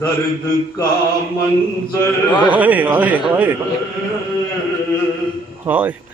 درد کا منظر ہائے ہائے ہائے۔ ہائے۔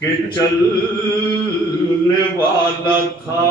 کہ چلنے والا تھا۔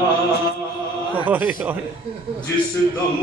جس دم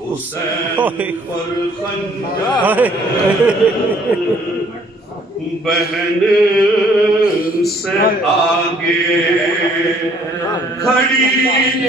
حسین پر خنجر بہن سے آگے کھڑی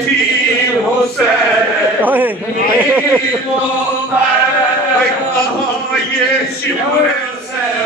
تھی حسین۔ یہ شمر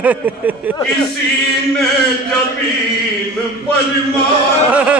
کسی نے زمین پر مار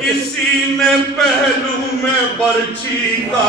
کسی نے پہلو میں برچی کا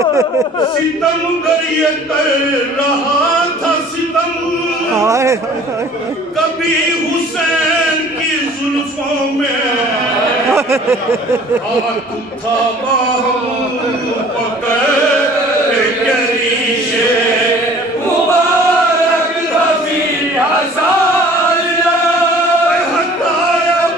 ستم کریے کر رہا تھا ستم۔ کبھی حسین کی زلفوں میں آنکھ تھا باہم پکڑ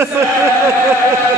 Yeah.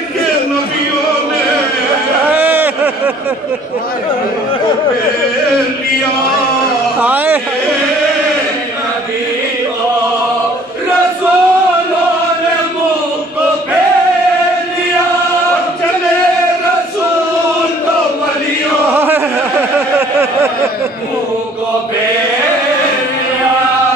ਹਾਏ ਹਾਏ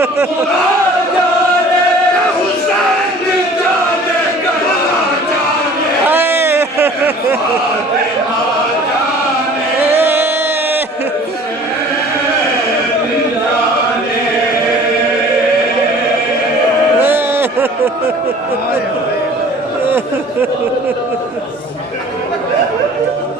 Ha ha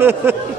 ha ha.